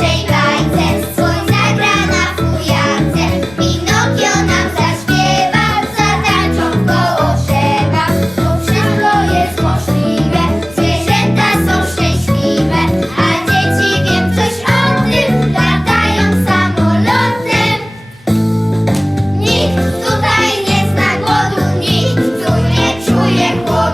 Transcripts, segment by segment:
shake.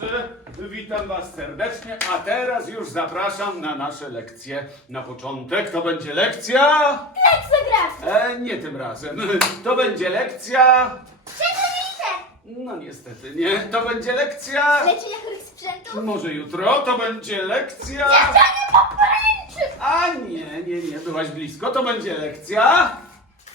Dobrze. Witam Was serdecznie, a teraz już zapraszam na nasze lekcje. Na początek to będzie lekcja. Lekcjografia. E, nie tym razem. To będzie lekcja. Przeczytajcie. No niestety nie. To będzie lekcja. Leczenia chorych sprzętów. Może jutro to będzie lekcja. Dziewczany pomarańczy. A nie, nie, nie, byłaś blisko. To będzie lekcja.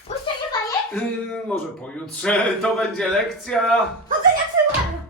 Puszczenie bajek. Yy, może pojutrze to będzie lekcja. Chodzenia celularno.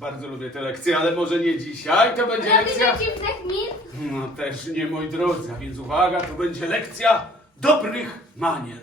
Bardzo lubię te lekcje, ale może nie dzisiaj. To będzie lekcja. Robienie dziwnych min. No też nie, moi drodzy, a więc uwaga, to będzie lekcja dobrych manier.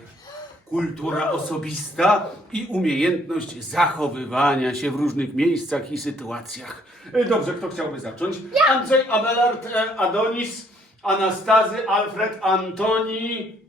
Kultura osobista i umiejętność zachowywania się w różnych miejscach i sytuacjach. E, Dobrze, kto chciałby zacząć? Andrzej, Abelard, e, Adonis, Anastazy, Alfred, Antoni.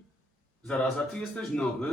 Zaraz, a ty jesteś nowy.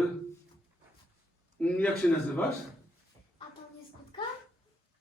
Mm, Jak się nazywasz? A to nie skutka?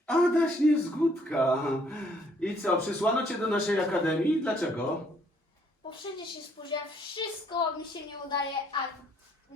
Adaś Niezgódka. I co, przysłano cię do naszej akademii? Dlaczego? Bo wszędzie się spóźnia, wszystko mi się nie udaje, a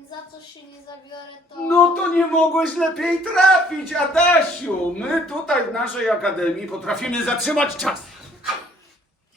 za coś się nie zabiorę, to... No to nie mogłeś lepiej trafić, Adasiu. My tutaj w naszej akademii potrafimy zatrzymać czas.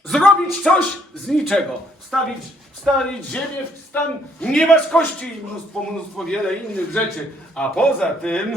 Zrobić coś z niczego. Wstawić, wstawić ziemię w stan nieważkości i mnóstwo, mnóstwo wiele innych rzeczy. A poza tym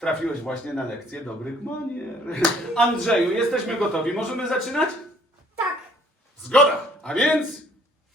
trafiłeś właśnie na lekcję dobrych manier. Andrzeju, jesteśmy gotowi. Możemy zaczynać? Tak. Zgoda. A więc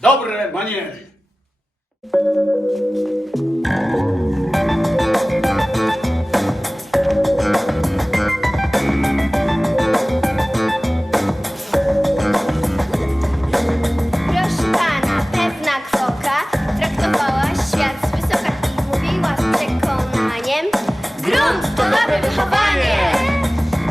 dobre maniery.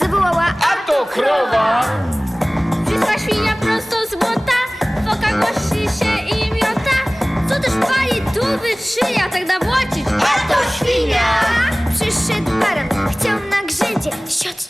Zawołała A to krowa! Przyszła świnia prosto z błota, foka głosi się i miota. Co też pani tu wytrzyja tak nabłocić? A to świnia! Przyszedł baran, chciał na grzędzie siąść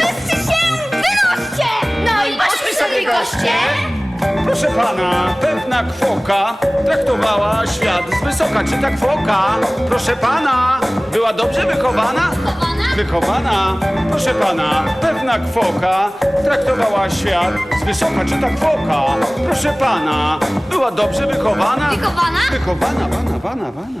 pana, pewna kwoka traktowała świat z wysoka. Czy ta kwoka, proszę pana, była dobrze wychowana? Wychowana? Wychowana. Proszę pana, pewna kwoka traktowała świat z wysoka. Czy ta kwoka, proszę pana, była dobrze wychowana? Wychowana? Wychowana, wana, wana, wana.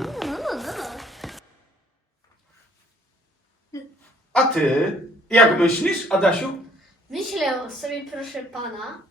A ty, jak myślisz, Adasiu? Myślę sobie, proszę pana,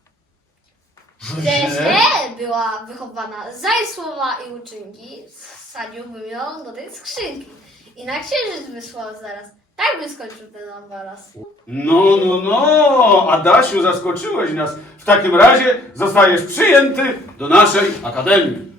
źle była wychowana. Zaj słowa i uczynki, wsadziłbym ją do tej skrzynki. I na księżyc wysłał zaraz. Tak by skończył ten ambaras. No, no, no, Adasiu, zaskoczyłeś nas. W takim razie zostajesz przyjęty do naszej akademii.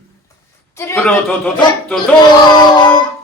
Tro, to, to, to, to, to.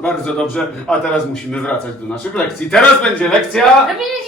Bardzo dobrze, a teraz musimy wracać do naszych lekcji. Teraz będzie lekcja... Robienie.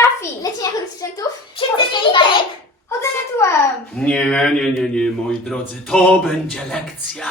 Geografii, leczenia chorych sprzętów, siedzenie literek, chodzenie tułem. Nie, nie, nie, nie, moi drodzy, to będzie lekcja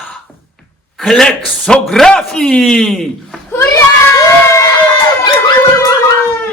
kleksografii!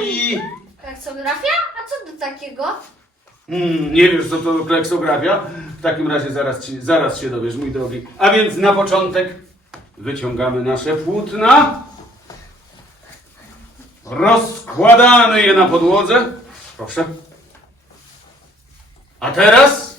I... Klaksografia? A co do takiego? Mm, nie wiesz, co to kleksografia? W takim razie zaraz, ci, zaraz się dowiesz, mój drogi. A więc na początek wyciągamy nasze płótna. Rozkładamy je na podłodze. Proszę. A teraz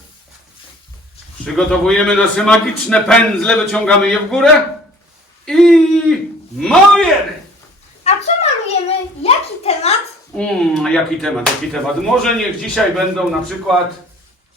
przygotowujemy nasze magiczne pędzle, wyciągamy je w górę i malujemy. A co malujemy? Jaki temat? Mm, jaki temat, jaki temat? Może niech dzisiaj będą na przykład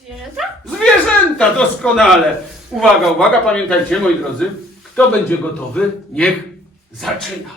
Zwierzęta? zwierzęta, doskonale. Uwaga, uwaga, pamiętajcie, moi drodzy, Kto będzie gotowy, niech zaczyna.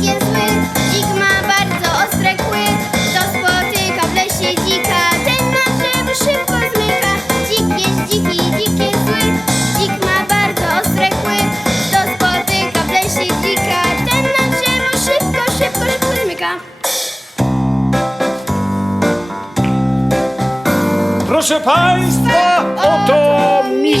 Proszę Państwa, oto miś.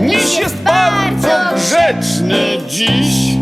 Miś jest bardzo grzeczny dziś.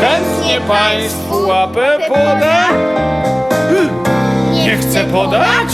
Chętnie Państwu łapę poda. Nie chce podać?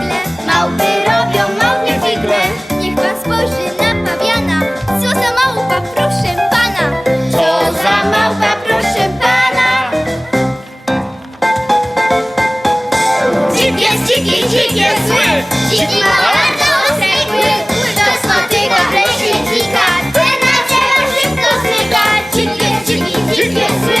Dziki, dzik jest zły. Dzik ma bardzo ostre kły. Kto spotyka w lesie dzika Ten na drzewo szybko zmyka Dzik jest dziki, dzik jest zły.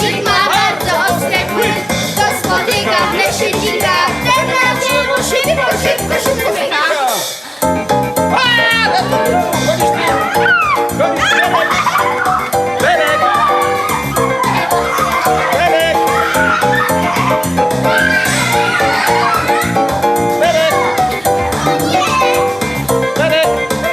Dzik ma bardzo ostre kły. Kto spotyka w lesie dzika Ten na drzewo szybko, szybko, szybko. zmyka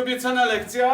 obiecana lekcja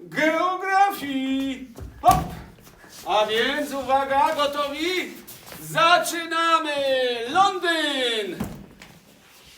geografii. Hop! A więc uwaga, gotowi? Zaczynamy! Londyn!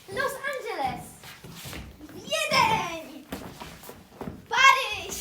Los Angeles Wiedeń Paryż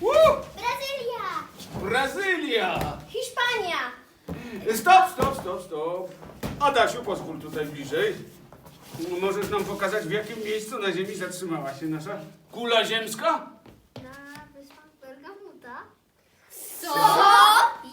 Woo! Brazylia Brazylia! Hiszpania Stop, stop, stop, stop. Adasiu, pozwól tutaj bliżej. Możesz nam pokazać, w jakim miejscu na Ziemi zatrzymała się nasza kula ziemska? Na wyspach Bergamuda Co?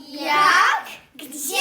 Jak? Gdzie?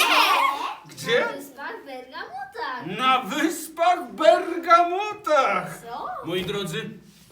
Gdzie? Na wyspach Bergamuda Na wyspach Bergamutach! Co? Moi drodzy,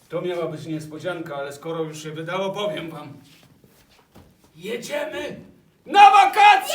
to miała być niespodzianka, ale skoro już się wydało, powiem wam. Jedziemy na wakacje!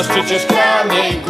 nas przecież kłamie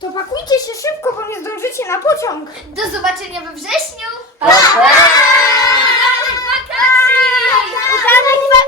To pakujcie się szybko, bo nie zdążycie na pociąg. Do zobaczenia we wrześniu. Pa! pa! pa! Udanych wakacji! Udanych wakacji!